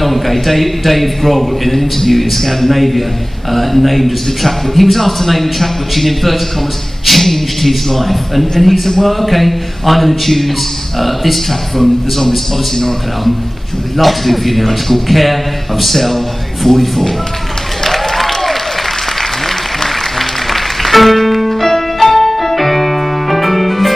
long ago, Dave, Dave Grohl, in an interview in Scandinavia, uh, named as the track he was asked to name the track which, in inverted commas, changed his life. And, and he said, well, okay, I'm going to choose uh, this track from the Zombie's Odessey and Oracle album, which we'd love to do for you now. It's called Care of Cell 44.